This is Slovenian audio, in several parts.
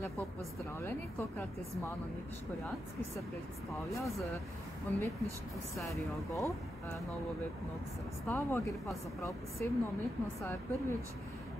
Lepo pozdravljeni, tokrat je z mano Nik Škorjanc, ki se predstavlja z umetniško serijo Go, eh, novo Webnox razstavo. Gre pa za prav posebno umetnost, saj je prvič,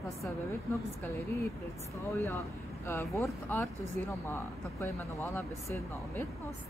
da se v Webnox galeriji predstavlja eh, word art oziroma tako imenovana besedna umetnost.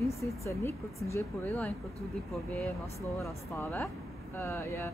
In sicer Nik, kot sem že povedala in kot tudi pove naslov razstave, eh, je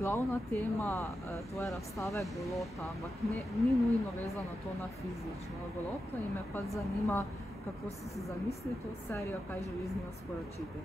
glavna tema eh, tvoje razstave golota, ampak ne, ni nujno vezano to na fizično goloto in me pa zanima, kako si si zamislil to serijo, kaj želi z njo sporočiti.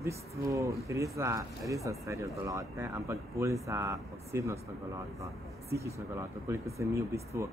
V bistvu gre za res za serijo golote, ampak bolj za osebnostno goloto, psihično goloto, koliko se mi v bistvu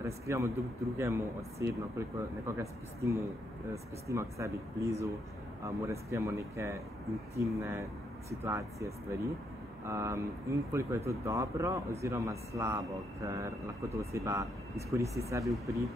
razkrivamo drug drugemu osebno, koliko nekoga spustimo, eh, spustimo k sebi blizu, eh, mu razkrivamo neke intimne situacije, stvari. Um, in koliko je to dobro oziroma slabo, ker lahko to oseba izkoristi sebi v prid,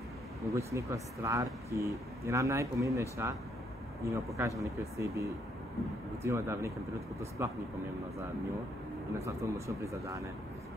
mogoče neko stvar, ki je nam najpomembnejša in jo pokažemo neki osebi, ugotovimo, da v nekem trenutku to sploh ni pomembno za njo in nas lahko močno prizadane.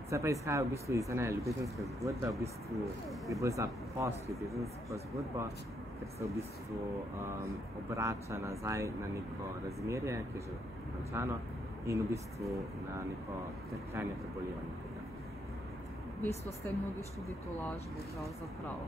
Vse pa izhaja v bistvu iz ene ljubezenske zgodbe, v bistvu gre bolj za post ljubezensko zgodbo, ker se v bistvu um, obrača nazaj na neko razmerje, ki je že končano in v bistvu na neko trpljenje prebolevanja tega. V bistvu s tem nudiš tudi to lažbo, pravzaprav.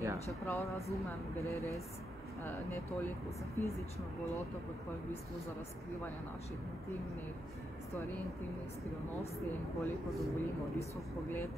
In Ja. čeprav razumem, gre res eh, ne toliko za fizično goloto, kot pa v bistvu za razkrivanje naših intimnih stvari, intimnih skrivnosti in koliko dovolimo v bistvu pogled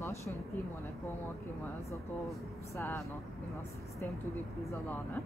našo intimo nekomu, ki mu je zato vseeno in nas s tem tudi prizadane.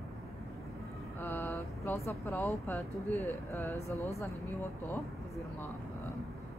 Eh, Pravzaprav pa je tudi eh, zelo zanimivo to, oziroma eh,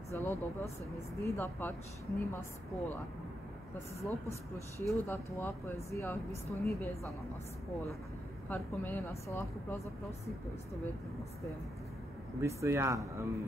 zelo dobro se mi zdi, da pač nima spola. Da si zelo posplošil, da tvoja poezija v bistvu ni vezana na spol, kar pomeni, da se lahko pravzaprav vsi poistovetimo s tem. V bistvu ja,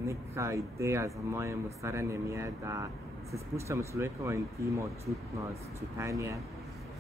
neka ideja za mojim ustvarjanjem je, da se spuščam v človekovo intimo, čutnost, čutenje,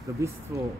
da v bistvu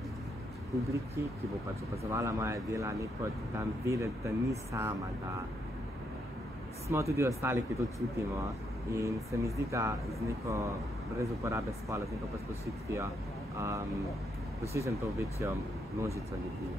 publiki, ki bo pač opazovala moja dela, neko tam vedeti, da ni sama, da smo tudi ostali, ki to čutimo. In se mi zdi, da z neko brez uporabe spola, z neko posplošitvijo, um, dosežem to večjo množico ljudi.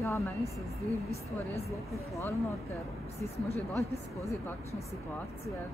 Ja, meni se zdi v bistvu res zelo pohvalno, ker vsi smo že dali skozi takšne situacije,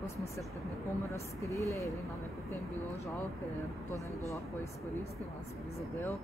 ko smo se pred nekom razkrili in nam je potem bilo žal, ker to nekdo lahko izkoristil, nas prizadel.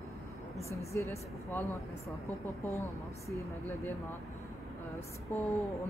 In se mi zdi res pohvalno, ker se lahko popolnoma vsi, ne glede na eh, spol,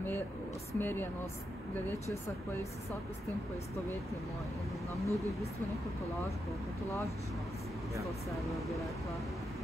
usmerjenost, glede česa koli se vsako s tem poistovetimo in nam nudi v bistvu neko tolažbo, potolažičnost Ja. to serijo, bi rekla.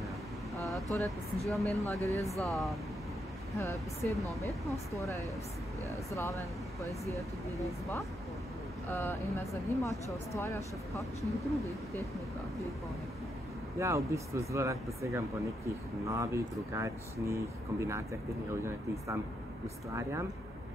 Ja. Uh, torej, kot sem že omenila, gre za uh, posebno umetnost, torej zraven poezije tudi risba. Uh, in me zanima, če ustvarjaš še v kakšnih drugih tehnikah likovnih. Ja, v bistvu zelo rad posegam po nekih novih, drugačnih kombinacijah tehnik, oziroma tudi sam ustvarjam.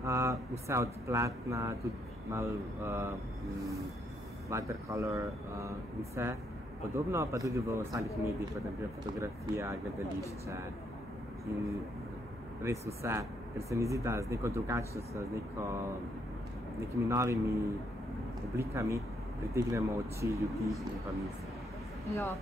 Uh, vse od platna, tudi malo uh, watercolor uh, in vse podobno, pa tudi v ostalih medijih, kot naprimer fotografija, gledališče in res vse, ker se mi zdi, da z neko drugačnostjo, z neko, nekimi novimi oblikami pritegnemo oči ljudi in pa misli. Ja,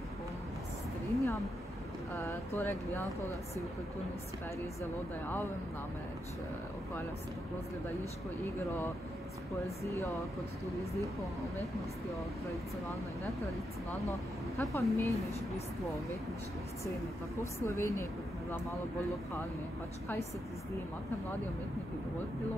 strinjam. Uh, torej, glede na to, da si v kulturni sferi zelo dejaven, namreč uh, ukvarja se tako z gledališko igro, s poezijo, kot tudi z likovno umetnostjo, tradicionalno in netradicionalno. Kaj pa meniš v bistvu o umetniški sceni, tako v Sloveniji, kot morda malo bolj lokalni? Pač kaj se ti zdi, imate mladi umetniki dovolj priložnosti?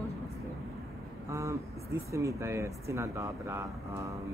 Um, zdi se mi, da je scena dobra, um,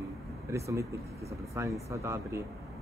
res umetniki, ki so predstavljeni, so dobri,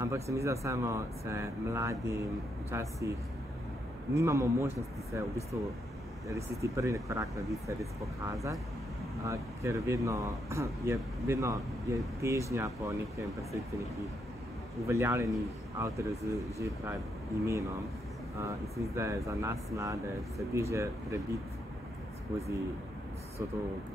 ampak se mi zdi, da vseeno se mladi včasih nimamo možnosti se v bistvu res tisti prvi korak narediti, se res pokazati, uh, ker vedno je, vedno je težnja po nekem predstavitvi nekih uveljavljenih avtorjev z že pravim imenom. Uh, in se mi zdi, da je za nas mlade se teže prebiti skozi vso to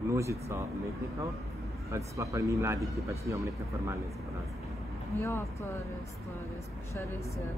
množico umetnikov, pač sploh pa mi mladi, ki pač nimamo neke formalne izobrazbe. Ja, to je res, to je res. Še res je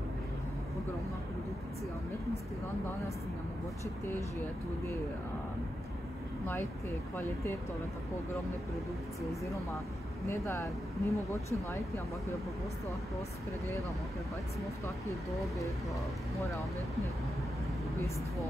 ogromna produkcija umetnosti dan danes in je mogoče težje tudi uh, najti kvaliteto v tako ogromni produkciji oziroma ne da je ni mogoče najti, ampak jo pogosto lahko spregledamo, ker pač smo v taki dobi, ko mora umetnik v bistvu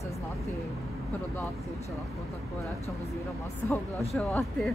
se znati prodati, če lahko tako rečem, oziroma se oglaševati. E,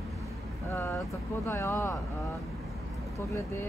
tako da ja, e, to glede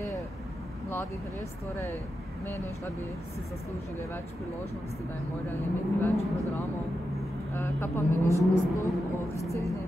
mladih res, torej meniš, da bi si zaslužili več priložnosti, da bi morali imeti več programov. E, kaj pa meniš nasploh o sceni,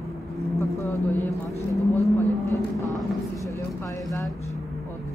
kako jo dojemaš, je dovolj kvalitetna, si želel kaj več od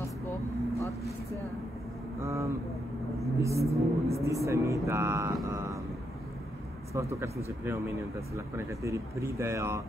nasploh art scene? Um, v bistvu, zdi se mi, da um, sploh to, kar sem že prej omenil, da se lahko nekateri pridejo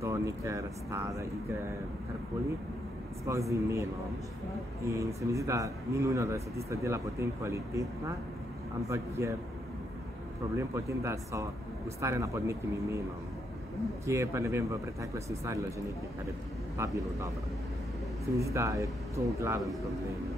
do neke razstave, igre, karkoli, sploh z imenom. In se mi zdi, da ni nujno, da so tista dela potem kvalitetna, ampak je problem potem, da so ustvarjena pod nekim imenom, ki je pa ne vem, v preteklosti ustvarjalo že nekaj, kar je pa bilo dobro. Se mi zdi, da je to glaven problem.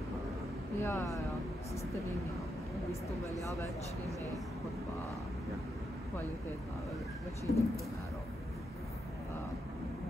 Ja, ja, se strinjam. V bistvu velja več ime kot pa Kvaliteta v večini primerov.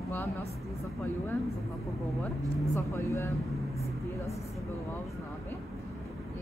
Vam jaz ti zahvaljujem za ta pogovor, zahvaljujem si ti, da si sodeloval z nami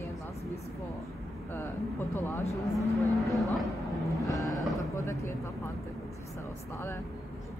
in nas v bistvu uh, potolažil z tvojim delom, uh, tako dekleta, fante kot vse ostale.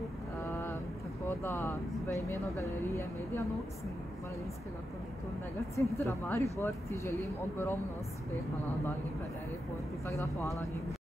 Uh, tako da v imenu galerije Medianox in Marinskega konjunkturnega centra Maribor ti želim ogromno uspeha na daljni karieri tako da hvala njim.